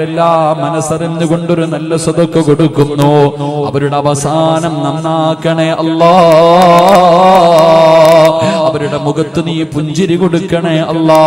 എല്ലാം മനസ്സറിഞ്ഞുകൊണ്ടൊരു നല്ല സ്വതൊക്കെ കൊടുക്കുന്നു. അവരുടെ അവസാനം നന്നാക്കണേ അല്ലാ. അവരുടെ മുഖത്ത് നീ പുഞ്ചിരി കൊടുക്കണേ അല്ലാ.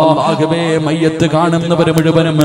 അല്ലാഹുവേ മയ്യത്ത് കാണുന്നവർ മുഴുവനും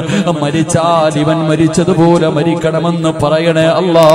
മരിച്ചാൽ ഇവൻ മരിച്ചതുപോലെ മരിക്കണമെന്ന് പറയണേ അല്ലാ.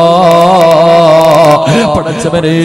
പടച്ചവരേ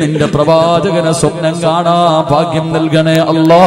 നിന്റെ പ്രവാചകന് സ്വപ്നം കാണാ ഭാഗ്യം നൽകണേ അല്ലാ.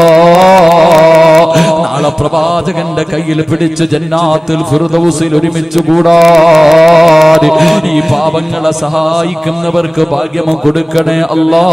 നാളെ പ്രവാചകന്റെ കയ്യിൽ പിടിച്ച് ജന്നാത്തിൽ ഫിർദൗസിൽ ഒരുമിച്ച് കൂടാതെ ഈ പാപങ്ങളെ സഹായിക്കുന്നവർക്ക് ഭാഗ്യം കൊടുക്കണേ അല്ലാ.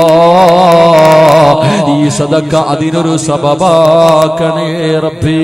ഈ സദക്ക അതിനൊരു സബബാക്കണേ റബ്ബേ.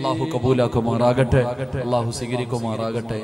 അള്ളാഹു കബൂലാക്കുമാറാകട്ടെ. അള്ളാഹു സ്വീകരിക്കുമാറാകട്ടെ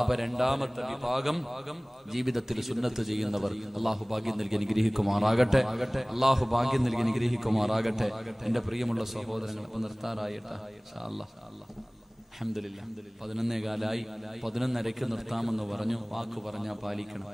അപ്പൊ രണ്ടാമത്തെ വിഭാഗം ജീവിതത്തിൽ സുന്നത്ത് ചെയ്യുന്നവർ. അള്ളാഹു ഭാഗ്യം നൽകി അനുഗ്രഹിക്കുമാറാകട്ടെ. അള്ളാഹു ഭാഗ്യം നൽകി അനുഗ്രഹിക്കുമാറാകട്ടെ. എന്റെ പ്രിയമുള്ള സഹോദരങ്ങൾ നിർത്താറായിട്ടാ ഇൻഷാ അല്ലാഹ് അൽഹംദുലില്ലാ. പതിനൊന്നേ കാലായി പതിനൊന്നരയ്ക്ക് നിർത്താമെന്ന് പറഞ്ഞു വാക്ക് പറഞ്ഞാ പാലിക്കണം.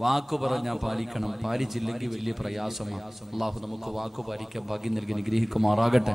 വാക്ക് പറഞ്ഞാ പാലിക്കണം. പാലിച്ചില്ലെങ്കിൽ വലിയ പ്രയാസമാണ് അള്ളാഹു നമുക്ക് വാക്ക് പാലിക്കാൻ ഭാഗ്യം നൽകി നിഗ്രഹിക്കുമാറാകട്ടെ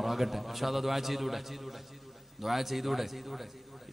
പക്ഷെ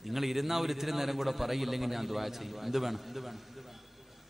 നിങ്ങൾ ഇരുന്നാ ഒരു ഇത്തിരി നേരം കൂടെ പറയില്ലെങ്കിൽ ഞാൻ ദ്വാ ചെയ്യും. എന്ത് വേണം?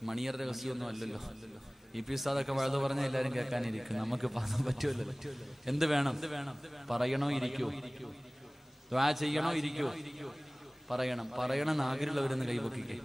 മണിയർ രഹസ്യമൊന്നും അല്ലല്ലോ. ഇ പി ഉസ്താദൊക്കെ വഴുത് പറഞ്ഞ എല്ലാരും കേൾക്കാനിരിക്കും. നമുക്ക് പറയാൻ പറ്റുമല്ലോ. എന്ത് വേണം? പറയണോ ഇരിക്കൂ ദ്വാ ചെയ്യണോ ഇരിക്കോ. പറയണം. പറയണം ആഗ്രഹമുള്ളവരെന്ന് കൈപൊക്കിക്കേ.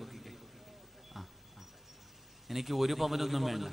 എനിക്ക് ഒരു പവനൊന്നും വേണ്ട.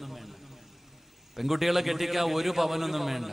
പെൺകുട്ടികളെ കെട്ടിക്കാൻ ഒരു പവനൊന്നും വേണ്ട.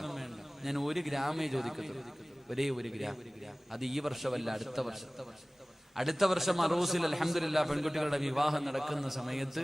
ഞാൻ ഒരു ഗ്രാമേ ചോദിക്കത്തുള്ളൂ. ഒരേ ഒരു ഗ്രാം. അത് ഈ വർഷമല്ല അടുത്ത വർഷം. അടുത്ത വർഷം അറൂസിൽ അലഹമില്ല പെൺകുട്ടികളുടെ വിവാഹം നടക്കുന്ന സമയത്ത്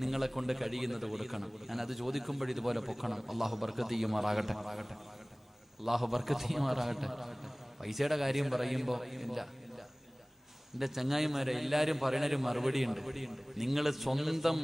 നിങ്ങളെ കൊണ്ട് കഴിയുന്നത് കൊടുക്കണം. ഞാൻ അത് ചോദിക്കുമ്പോൾ ഇതുപോലെ പൊക്കണം. അള്ളാഹു ബർക്കത്ത് ചെയ്യുമാറാകട്ടെ. അള്ളാഹു ബർക്കത്ത് ചെയ്യുമാറാകട്ടെ. പൈസയുടെ കാര്യം പറയുമ്പോ ഇല്ല എന്റെ ചങ്ങായിമാരെ എല്ലാരും പറയണൊരു മറുപടി ഉണ്ട് നിങ്ങൾ സ്വന്തം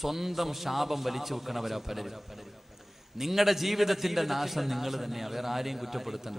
സ്വന്തം ശാപം വലിച്ചു വെക്കണവരാ പലരും. നിങ്ങളുടെ ജീവിതത്തിന്റെ നാശം നിങ്ങൾ തന്നെയാണ് വേറെ ആരെയും കുറ്റപ്പെടുത്തണ്ട.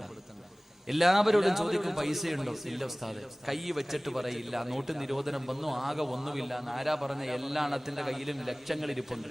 എല്ലാവരോടും ചോദിക്കും പൈസയുണ്ടോ? ഇല്ല ഉസ്താദ്. കൈ വെച്ചിട്ട് പറയില്ല. നോട്ട് നിരോധനം വന്നു ആകെ ഒന്നുമില്ല. നാരാ പറഞ്ഞ എല്ലാ അണത്തിന്റെ കയ്യിലും ലക്ഷങ്ങൾ ഇരിപ്പുണ്ട്.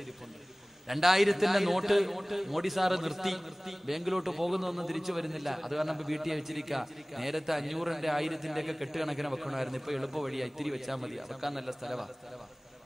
രണ്ടായിരത്തിന്റെ നോട്ട് മോഡി സാറ് നിർത്തി. ബാങ്കിലോട്ട് പോകുന്നൊന്നും തിരിച്ചു വരുന്നില്ല. അത് കാരണം ഇപ്പൊ വീട്ടിൽ വെച്ചിരിക്ക നേരത്തെ അഞ്ഞൂറിന്റെ ആയിരത്തിന്റെ ഒക്കെ കെട്ടുകണക്കിന് വെക്കണമായിരുന്നു. ഇപ്പൊ എളുപ്പ വഴിയാ ഇത്തിരി വെച്ചാൽ മതി. വെക്കാൻ നല്ല സ്ഥലവാ.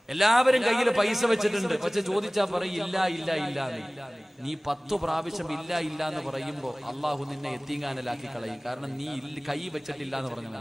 എല്ലാവരും കയ്യിൽ പൈസ വെച്ചിട്ടുണ്ട്. പക്ഷെ ചോദിച്ചാ പറയും ഇല്ല ഇല്ല ഇല്ല നീ പത്ത് പ്രാവശ്യം ഇല്ല ഇല്ല എന്ന് പറയുമ്പോ അള്ളാഹു നിന്നെ എത്തിങ്ങാനലാക്കി കളയും. കാരണം നീ കൈ വെച്ചിട്ടില്ല എന്ന് പറഞ്ഞു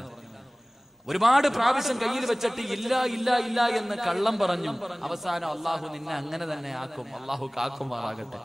ഒരുപാട് പ്രാവശ്യം കയ്യിൽ വെച്ചിട്ട് ഇല്ല ഇല്ല ഇല്ല എന്ന് കള്ളം പറഞ്ഞു അവസാനം അള്ളാഹു നിന്നെ അങ്ങനെ തന്നെ ആക്കും. അള്ളാഹു കാക്കുമാറാകട്ടെ.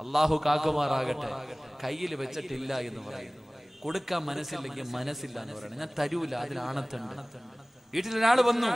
അള്ളാഹു കാക്കുമാറാകട്ടെ. കയ്യിൽ വെച്ചിട്ടില്ല എന്ന് പറയുന്നു. കൊടുക്കാൻ മനസ്സില്ലെങ്കിൽ മനസ്സില്ല എന്ന് പറയണം ഞാൻ തരൂല അതിൽ ആണത്തുണ്ട്. വീട്ടിൽ ഒരാൾ വന്നു.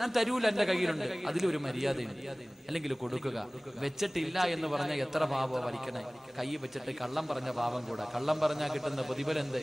ഞാൻ തരൂല എന്റെ കയ്യിലുണ്ട്. അതിലൊരു മര്യാദയുണ്ട്. അല്ലെങ്കിൽ കൊടുക്കുക. വെച്ചിട്ടില്ല എന്ന് പറഞ്ഞ എത്ര പാപം വലിക്കണേ കൈ വെച്ചിട്ട് കള്ളം പറഞ്ഞ പാപം കൂടെ. കള്ളം പറഞ്ഞാൽ കിട്ടുന്ന പ്രതിഫലം എന്തേ?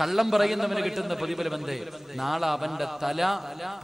കള്ളം പറയുന്നവന് കിട്ടുന്ന പ്രതിഫലം എന്തേ? നാളെ അവന്റെ തല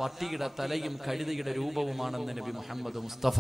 പട്ടിയുടെ തലയും കഴുതിയുടെ രൂപവുമാണെന്ന് നബി മുഹമ്മദ് മുസ്തഫ.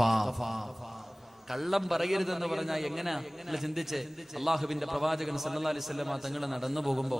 കള്ളം പറയരുതെന്ന് പറഞ്ഞാൽ എങ്ങനെ? അല്ല ചിന്തിച്ച്. അള്ളാഹുവിന്റെ പ്രവാചകൻ സല്ലാ അലൈഹി വസല്ലമ തങ്ങൾ നടന്നു പോകുമ്പോ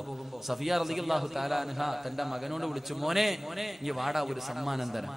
സഫിയ റളിയല്ലാഹു തആല അൻഹ തന്റെ മകനോട് വിളിച്ചു മോനെ ഈ വാടാ ഒരു സമ്മാനം തരാം.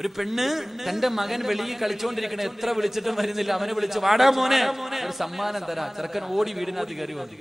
ഒരു പെണ്ണ് തന്റെ മകൻ വെളിയിൽ കളിച്ചോണ്ടിരിക്കണ. എത്ര വിളിച്ചിട്ടും വരുന്നില്ല. അവനെ വിളിച്ച് വാടാ മോനെ. ഒരു സമ്മാനം തരാ. ചെറുക്കൻ ഓടി വീടിനകത്ത് കയറി വന്നു.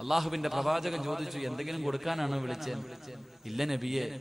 അള്ളാഹുവിന്റെ പ്രവാചകൻ ചോദിച്ചു എന്തെങ്കിലും കൊടുക്കാനാണോ വിളിച്ചത്? ഇല്ല നബിയെ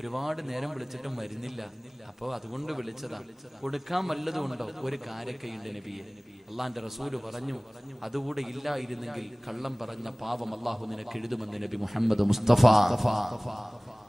ഒരുപാട് നേരം വിളിച്ചിട്ടും വരുന്നില്ല. അപ്പോ അതുകൊണ്ട് വിളിച്ചതാ. കൊടുക്കാൻ വല്ലതും ഉണ്ടോ? ഒരു കാരക്കയുണ്ട് നബിയെ. അള്ളാന്റെ റസൂൽ പറഞ്ഞു അതുകൂടെ ഇല്ലായിരുന്നെങ്കിൽ കള്ളം പറഞ്ഞ പാവം അള്ളാഹു നിനക്ക് എഴുതുമെന്ന് നബി മുഹമ്മദ് മുസ്തഫ.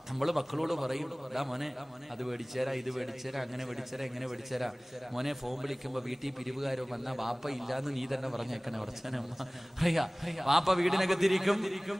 നമ്മൾ മക്കളോട് പറയും "എടാ മോനെ അത് മേടിച്ചേരാ ഇത് മേടിച്ചേരാ അങ്ങനെ മേടിച്ചേരാ എങ്ങനെ മേടിച്ചേരാ മോനെ ഫോൺ വിളിക്കുമ്പോ വീട്ടിൽ പിരിവുകാരോ വന്നാ വാപ്പ ഇല്ലാന്ന് നീ തന്നെ പറഞ്ഞേക്കണേ വർച്ചനമ്മ അറിയാ വാപ്പ വീടിനകത്തിരിക്കും.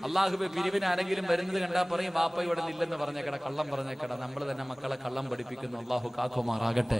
അള്ളാഹുബെ പിരിവിന് ആരെങ്കിലും വരുന്നത് കണ്ടാ പറയും വാപ്പ ഇവിടെ നില്ലെന്ന് പറഞ്ഞേക്കട കള്ളം പറഞ്ഞേക്കട. നമ്മൾ തന്നെ മക്കളെ കള്ളം പഠിപ്പിക്കുന്നു. അള്ളാഹു കാക്കുമാറാകട്ടെ.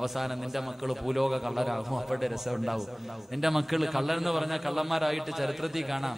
അവസാനം നിന്റെ മക്കൾ ഭൂലോക കള്ളരാകും. അവരുടെ രസം ഉണ്ടാവും. നിന്റെ മക്കൾ കള്ളൻ പറഞ്ഞാൽ കള്ളന്മാരായിട്ട് ചരിത്രത്തിൽ കാണാം.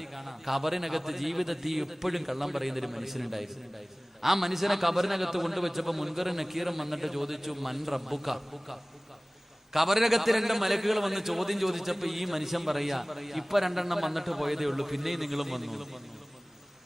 കബറിനകത്ത് ജീവിതത്തിൽ എപ്പോഴും കള്ളം പറയുന്ന ഒരു മനുഷ്യനുണ്ടായിരുന്നു. ആ മനുഷ്യനെ കബറിനകത്ത് കൊണ്ടുവച്ചപ്പോ മുൻകറും നക്കീറും വന്നിട്ട് ചോദിച്ചു മൻ റബ്ബുക്ക കബറിനകത്ത് രണ്ട് മലക്കുകൾ വന്ന് ചോദ്യം ചോദിച്ചപ്പോ ഈ മനുഷ്യൻ പറയാ ഇപ്പൊ രണ്ടെണ്ണം വന്നിട്ട് പോയതേ ഉള്ളൂ പിന്നെയും നിങ്ങളും വന്നു.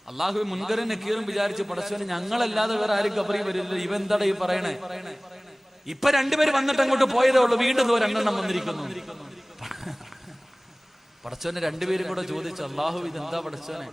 അള്ളാഹു മുൻകറും നക്കീറും വിചാരിച്ചു പടച്ചവന് ഞങ്ങളല്ലാതെ വേറെ ആരും കബറി വരില്ല ഇവ ഈ പറയണേ? ഇപ്പൊ രണ്ടുപേര് വന്നിട്ട് അങ്ങോട്ട് പോയതേ ഉള്ളൂ വീണ്ടും രണ്ടെണ്ണം വന്നിരിക്കുന്നു. പടച്ചോനെ രണ്ടുപേരും കൂടെ ചോദിച്ചു അള്ളാഹു ഇതെന്താ പടച്ചോനെ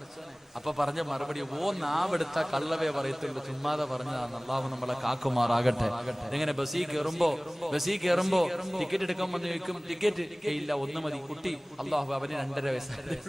അപ്പൊ പറഞ്ഞ മറുപടി ഓ നാവെടുത്ത കള്ളവേ പറയത്തുള്ളൂ. ചുമ്മാതെ പറഞ്ഞതാണ്. അള്ളാഹു നമ്മളെ കാക്കുമാറാകട്ടെ. എങ്ങനെ ബസ്സിൽ കയറുമ്പോ ബസ്സിൽ കയറുമ്പോ ടിക്കറ്റ് എടുക്കാൻ വന്ന് ചോദിക്കും ടിക്കറ്റ് ഇല്ല ഒന്ന് മതി. കുട്ടി അള്ളാഹു അവന് രണ്ടര വയസ്സായി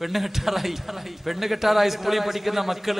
പെണ്ണ് കെട്ടാറായി. പെണ്ണ് കെട്ടാറായി സ്കൂളിൽ പഠിക്കുന്ന മക്കൾ.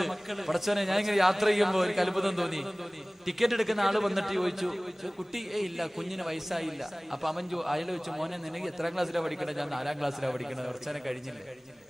പടച്ചോനെ ഞാൻ ഇങ്ങനെ യാത്ര ചെയ്യുമ്പോ എനിക്ക് അത്ഭുതം തോന്നി. ടിക്കറ്റ് എടുക്കുന്ന ആൾ വന്നിട്ട് ചോദിച്ചു കുട്ടി ഏ ഇല്ല കുഞ്ഞിന് വയസ്സായില്ല. അപ്പൊ അവൻ അയാൾ ചോദിച്ചു മോനെ നിനക്ക് എത്രാം ക്ലാസ്സിലാണ് പഠിക്കണം? ഞാൻ നാലാം ക്ലാസ്സിലാണ് പഠിക്കുന്നത് കുറച്ചേനെ കഴിഞ്ഞില്ല?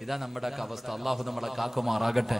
ഇതാ നമ്മുടെ ഒക്കെ അവസ്ഥ. അള്ളാഹു നമ്മളെ കാക്കുമാറാകട്ടെ.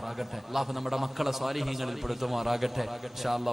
അള്ളാഹു നമ്മുടെ മക്കളെ സ്വാരീഹ്യങ്ങളിൽ പെടുത്തുമാറാകട്ടെ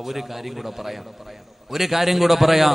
ഒരു കാര്യം കൂടെ പറയാം. ഒരു കാര്യം കൂടെ പറയാം.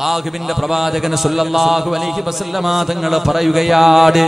ലാഹുവിന്റെ പ്രവാചകൻ സുല്ലാഹു അലഹി വസല്ലമ തങ്ങൾ പറയുകയാണ്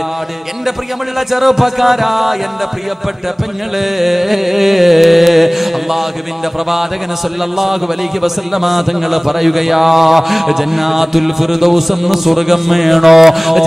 എന്റെ പ്രിയമുള്ള ചെറുപ്പക്കാരാ എന്റെ പ്രിയപ്പെട്ട പെങ്ങളെ അള്ളാഹുവിന്റെ പ്രവാചകൻ സുല്ലാഹു അലഹി വസല്ലമ തങ്ങൾ പറയുകയാ ജന്നാത്തുൽ ഫിർദൗസ് എന്ന സ്വർഗം വേണോ?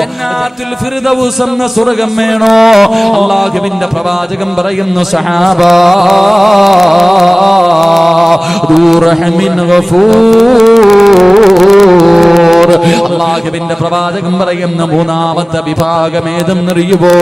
ജന്നാത്തുൽ ഫിർദൗസ് എന്ന സ്വർഗം വേണോ? അള്ളാഹുവിന്റെ പ്രവാചകൻ പറയുന്നു സഹാബ അള്ളാഹുവിന്റെ പ്രവാചകൻ പറയുന്ന മൂന്നാമത്തെ വിഭാഗം ഏതെന്നറിയുവോ?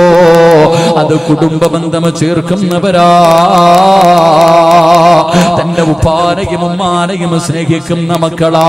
അത് കുടുംബ ബന്ധം ചേർക്കുന്നവരാ. തന്റെ ഉപ്പാനെയും ഉമ്മാനെയും സ്നേഹിക്കുന്ന മക്കളാ.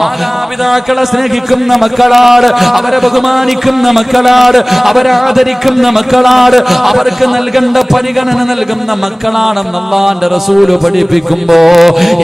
മാതാപിതാക്കളെ സ്നേഹിക്കുന്ന മക്കളാട്. അവരെ ബഹുമാനിക്കുന്ന മക്കളാട്. അവരെ ആദരിക്കുന്ന മക്കളാട്. അവർക്ക് നൽകേണ്ട പരിഗണന നൽകുന്ന മക്കളാണെന്ന് അള്ളാന്റെ റസൂൽ പഠിപ്പിക്കുമ്പോ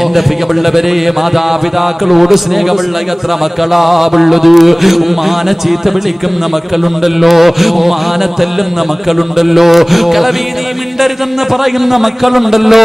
എന്റെ പ്രിയമുള്ളവരെ മാതാപിതാക്കളോട് സ്നേഹമുള്ള എത്ര മക്കളാവുള്ളത് ഉമ്മാനെ ചീത്ത വിളിക്കുന്ന മക്കളുണ്ടല്ലോ. ഉമ്മാനെ തല്ലുന്ന മക്കളുണ്ടല്ലോ. കളവി നീ മിണ്ടരുതെന്ന് പറയുന്ന മക്കളുണ്ടല്ലോ.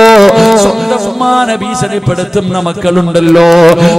സ്വന്തം ഉമ്മാനെ ഭീഷണിപ്പെടുത്തുന്ന മക്കളുണ്ടല്ലോ.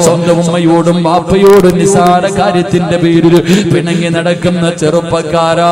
സ്വന്തം ഉമ്മയോടും ബാപ്പയോടും നിസാര കാര്യത്തിന്റെ പേരിൽ പിണങ്ങി നടക്കുന്ന ചെറുപ്പക്കാരാ.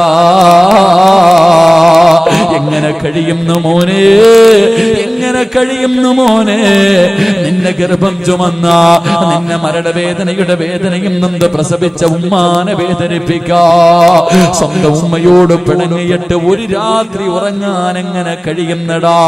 എങ്ങനെ കഴിയുന്നു മോനെ? എങ്ങനെ കഴിയുന്നു മോനെ? നിന്നെ ഗർഭം ചുമന്ന നിന്നെ മരണവേദനയുടെ വേദനയും നിന്ന് പ്രസവിച്ച ഉമ്മാനെ വേദനിപ്പിക്കാ. സ്വന്തം ഉമ്മയോട് പിണങ്ങിയിട്ട് ഒരു രാത്രി ഉറങ്ങാൻ എങ്ങനെ കഴിയുന്നടാ.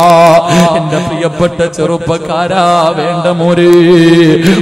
എന്റെ പ്രിയപ്പെട്ട ചെറുപ്പക്കാരാ വേണ്ട മോരെ.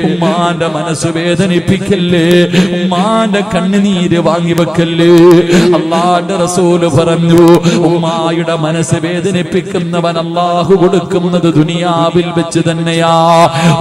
ഉമ്മാന്റെ മനസ്സ് വേദനിപ്പിക്കല്ലേ? ഉമ്മാന്റെ കണ്ണുനീര് വാങ്ങിവെക്കല്ലേ അള്ളാന്റെ റസൂൽ പറഞ്ഞു ഉമ്മായുടെ മനസ്സ് വേദനിപ്പിക്കുന്നവൻ അള്ളാഹു കൊടുക്കുന്നത് ദുനിയാവിൽ വെച്ച് തന്നെയാ.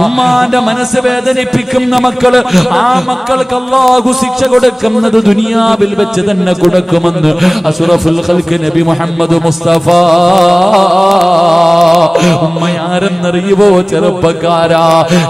ഉമ്മാന്റെ മനസ്സ് വേദനിപ്പിക്കുന്ന മക്കൾ ആ മക്കൾക്ക് അള്ളാഹു ശിക്ഷ കൊടുക്കുന്നത് ദുനിയാവിൽ വെച്ച് തന്നെ കൊടുക്കുമെന്ന് അസുറഫുൽ നബി മുഹമ്മദ് മുസ്തഫ ഉമ്മയാരെന്നറിയുവോ ചെറുപ്പക്കാരാ?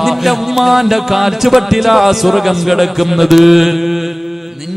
നിന്റെ ഉമ്മാന്റെ കാൽച്ചുവട്ടിലാ സ്വർഗം കിടക്കുന്നത്.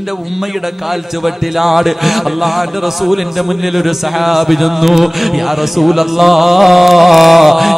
നിന്റെ ഉമ്മയുടെ കാൽ ചുവട്ടിലാണ് അള്ളാന്റെ റസൂലിന്റെ മുന്നിൽ ഒരു സഹാബി ചെന്നു യാ റസൂൽ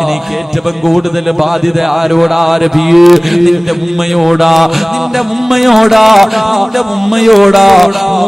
എനിക്ക് ഏറ്റവും കൂടുതൽ ബാധ്യത ആരോടാ രബിയേ നിന്റെ ഉമ്മയോടാ നിന്റെ ഉമ്മയോടാ നിന്റെ ഉമ്മയോടാ.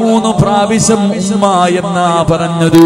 മൂന്ന് പ്രാവശ്യം ഉമ്മ എന്നാ പറഞ്ഞത്.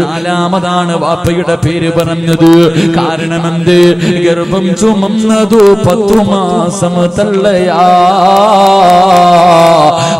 നാലാമതാണ് വാപ്പയുടെ പേര് പറഞ്ഞത്. കാരണം എന്ത് ഗർഭം ചുമന്നതു പത്തു മാസം തള്ളയാ.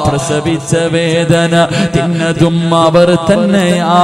പ്രസവിച്ച വേദന തിന്നതും അവർ തന്നെയാ.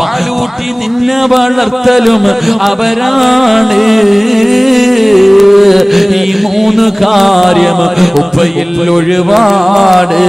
പാലൂട്ടി നിന്നെ വളർത്തലും അവരാണ്. ഈ മൂന്ന് കാര്യം ഉപ്പയിൽ ഒഴിവാട്.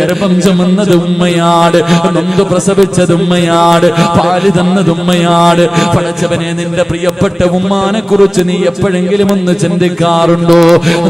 ഗർഭം ചുമന്നത് ഉമ്മയാട് നൊന്ത് പ്രസവിച്ചത് ഉമ്മയാട് പാൽ തന്നത് ഉമ്മയാട്. പടച്ചവനെ നിന്റെ പ്രിയപ്പെട്ട ഉമ്മാനെ കുറിച്ച് നീ എപ്പോഴെങ്കിലും ഒന്ന് ചിന്തിക്കാറുണ്ടോ?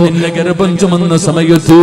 നിന്റെ ഗർഭം ചുമന്ന സമയത്ത്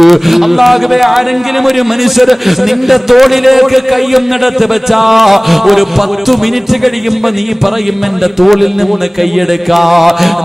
അല്ലാഹുവേ ആരെങ്കിലും ഒരു മനുഷ്യർ നിന്റെ തോളിലേക്ക് കയ്യൊന്നിടത്ത് വെച്ചാ ഒരു പത്തു മിനിറ്റ് കഴിയുമ്പോ നീ പറയും എന്റെ തോളിൽ നിന്ന് കൈയെടുക്കാ.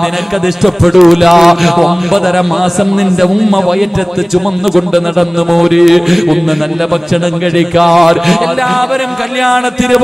നിനക്കത് ഇഷ്ടപ്പെടൂല ഒമ്പതര മാസം നിന്റെ ഉമ്മ വയറ്റത്ത് ചുമന്നുകൊണ്ട് നടന്നു മോര്. ഒന്ന് നല്ല ഭക്ഷണം കഴിക്കാൻ എല്ലാവരും കല്യാണത്തിന്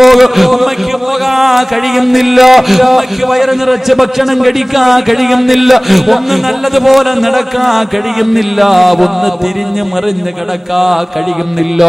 ഉമ്മയ്ക്ക് പോകാ കഴിയുന്നില്ല. ഉമ്മയ്ക്ക് വയറ് നിറച്ച് ഭക്ഷണം കഴിക്കാ കഴിയുന്നില്ല. ഒന്ന് നല്ലതുപോലെ നടക്കാ കഴിയുന്നില്ല. ഒന്ന് തിരിഞ്ഞു മറിഞ്ഞ് കിടക്കാ കഴിയുന്നില്ല.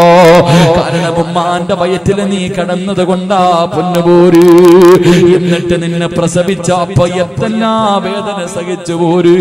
കാരണം ഉമ്മാന്റെ വയറ്റിൽ നീ കടന്നത് കൊണ്ടാ പൊന്നുപോര്. എന്നിട്ട് നിന്നെ പ്രസവിച്ച അപ്പ എത്തെല്ലാ വേദന സഹിച്ചു പോര്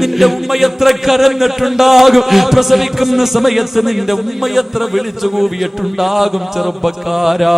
നിന്റെ ഉമ്മ എത്ര കരഞ്ഞിട്ടുണ്ടാകും? പ്രസവിക്കുന്ന സമയത്ത് നിന്റെ ഉമ്മ എത്ര വിളിച്ചു കൂവിയിട്ടുണ്ടാകും ചെറുപ്പക്കാരാ?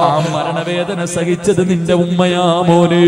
ആ മരണവേദന സഹിച്ചത് നിന്റെ ഉമ്മയാ മോന്.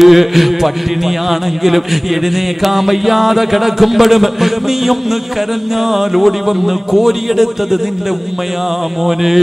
പട്ടിണിയാണെങ്കിലും എഴുന്നേക്കാൻ വയ്യാതെ കിടക്കുമ്പോഴും നീ ഒന്ന് കരഞ്ഞാൽ ഓടി വന്ന് കോരിയെടുത്തത് നിന്റെ ഉമ്മയാ മോനെ.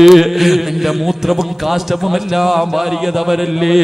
നിന്റെ മൂത്രവും കാഷ്ടവും എല്ലാം വാരിയതവരല്ലേ?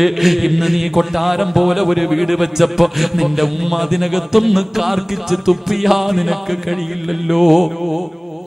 ഇന്ന് നീ കൊട്ടാരം പോലെ ഒരു വീട് വെച്ചപ്പോ നിന്റെ ഉമ്മ അതിനകത്തൊന്ന് കാർക്കിച്ച് തുപ്പിയാ നിനക്ക് കഴിയില്ലല്ലോ.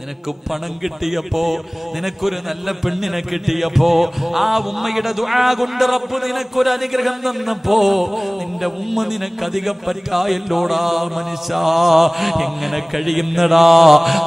നിനക്ക് പണം കിട്ടിയപ്പോ നിനക്കൊരു നല്ല പെണ്ണിനെ കിട്ടിയപ്പോ ആ ഉമ്മയുടെ ദുആ കൊണ്ട് റബ്ബ് നിനക്കൊരു അനുഗ്രഹം തന്നപ്പോ നിന്റെ ഉമ്മ നിനക്ക് അധികം പറ്റായല്ലോടാ മനുഷ്യ. എങ്ങനെ കഴിയുന്നടാ?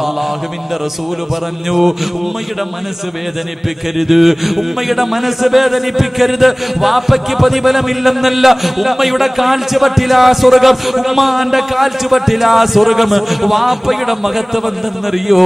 അള്ളാഹുവിന്റെ റസൂൽ പറഞ്ഞു ഉമ്മയുടെ മനസ്സ് വേദനിപ്പിക്കരുത് ഉമ്മയുടെ മനസ്സ് വേദനിപ്പിക്കരുത്. വാപ്പയ്ക്ക് പ്രതിഫലമില്ലെന്നല്ല ഉമ്മയുടെ കാൽച്ചുവട്ടിലാ സ്വർഗം ഉമ്മാന്റെ കാൽച്ചുവട്ടിലാ സ്വർഗം. വാപ്പയുടെ മഹത്വം എന്തെന്നറിയോ?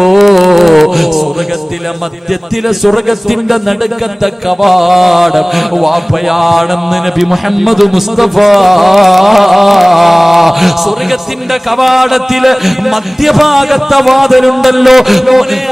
സ്വർഗത്തിലെ മധ്യത്തിലെ സ്വർഗത്തിന്റെ നടുക്കത്തെ കവാടം. വാപ്പയാണെന്ന് നബി മുഹമ്മദ് മുസ്തഫ. സ്വർഗത്തിന്റെ കവാടത്തിലെ മധ്യഭാഗത്തെ വാതിലുണ്ടല്ലോ.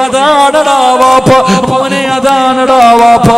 അതാണടാ വാപ്പ. മോനെ അതാണടാ വാപ്പ.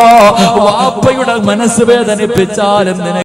വാപ്പയുടെ മനസ്സ് വേദനിപ്പിച്ചാലും